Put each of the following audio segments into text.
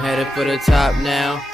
for the top now.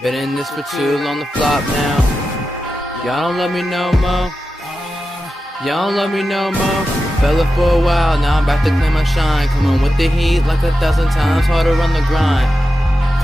Been in this for too long, the flop now. Y'all don't love me no more. Y'all don't love me no more. Fella for a while, now I'm back to claim my shine. Coming with the heat like a thousand times harder on the grind.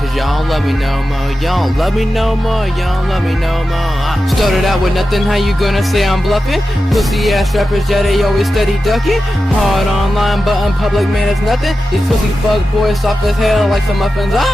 Cause y'all don't love me no more. Y'all don't love me no more. Y'all don't love me no more. Started out with nothing, how you gonna say I'm bluffing? Pussy ass rappers, yeah, they always steady ducking. Hard online, but in public, man, it's nothing. These pussy fuck boys soft as hell like some muffins. Ah!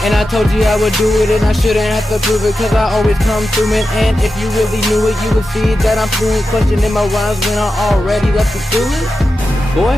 And I told you I would do it and I shouldn't have to prove it Cause I always come through it And if you really knew it, you would see that I'm fluent Questioning my rhymes when I already left the it Boy,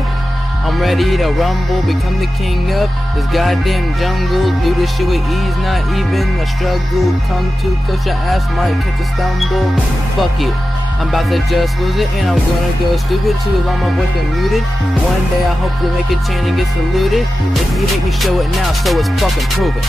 I'm ready to rumble, become the king of this goddamn jungle. Do this shit with ease, not even a struggle. Come too close, your ass might catch a stumble. Fuck it I'm about to just lose it and I'm gonna go stupid too. Long my voice been muted. One day I hope to make a change and get saluted. If you hate me show it now so it's fucking proven.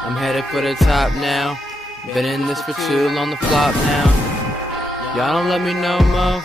I'm headed for the top now. Been in this for too long the flop now. Y'all don't love me no more.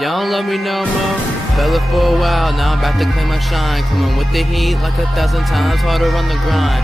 Y'all don't love me no more Fella for a while, now I'm about to claim my shine Coming with the heat like a thousand times harder on the grind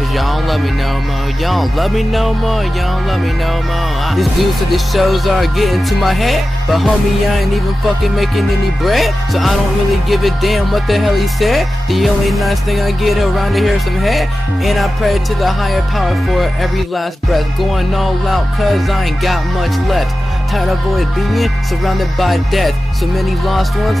Cause y'all don't love me no more. Y'all don't love me no more. Y'all don't love me no more. These dudes to these shows are getting to my head. But homie, I ain't even fucking making any bread. So I don't really give a damn what the hell he said. The only nice thing I get around to hear some head. And I pray to the higher power for every last breath. Going all out cause I ain't got much left. Tired of avoid being surrounded by death. So many lost ones,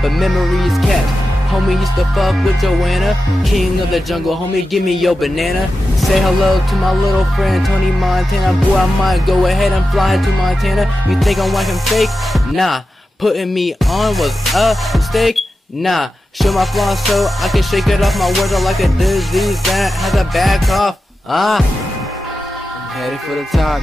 but memories kept. Homie used to fuck with Joanna, king of the jungle. Homie, give me your banana. Say hello to my little friend Tony Montana. Boy, I might go ahead and fly to Montana. You think I'm whacking fake? Nah. Putting me on was a mistake? Nah. Show my flaws so I can shake it off. My words are like a disease that has a back off. Ah. I'm headed for the top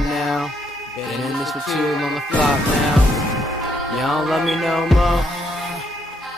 now. Been in this for too long, the flop now. Y'all don't love me no more.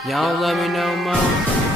Y'all don't love me no more.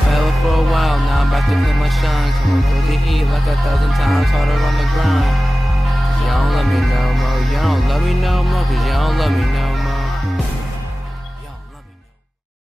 Fell for a while, now I'm about to clear my shine. Coming for the heat like a thousand times harder on the grind. Y'all don't love me no more. Y'all don't love me no more, cause y'all don't love me no more.